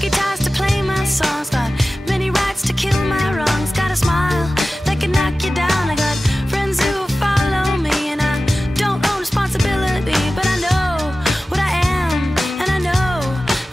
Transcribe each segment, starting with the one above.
guitars to play my songs, got many rights to kill my wrongs. Got a smile that can knock you down. I got friends who follow me, and I don't own responsibility, but I know what I am, and I know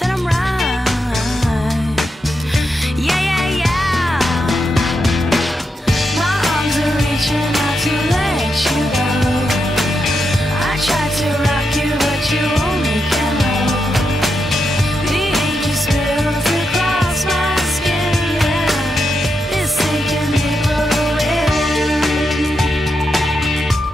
that I'm right. Yeah, yeah, yeah. My arms are reaching out to let you go.